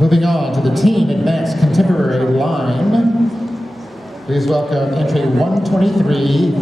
Moving on to the Teen Advanced Contemporary line, please welcome entry 123,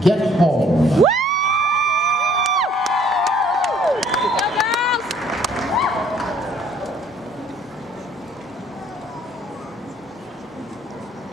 Get Home. Woo!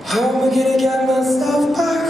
How am I gonna get my stuff back?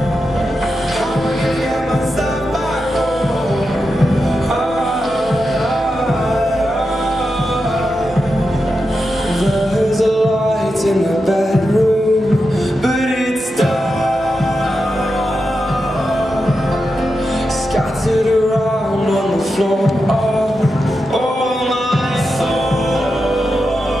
sit around on the floor oh, all my soul.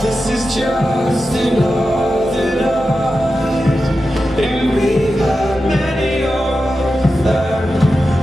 This is just another night, and we've had many of them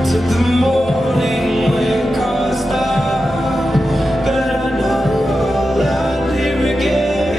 to the morning when cars down. But I know I'll land here again.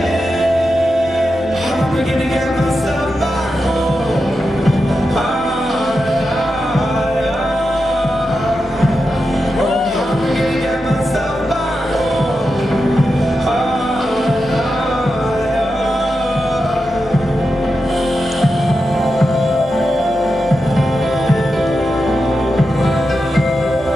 I'm gonna get myself.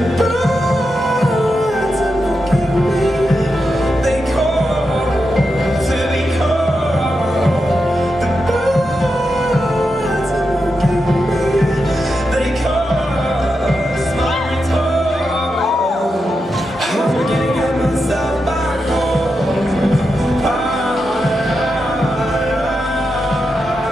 remember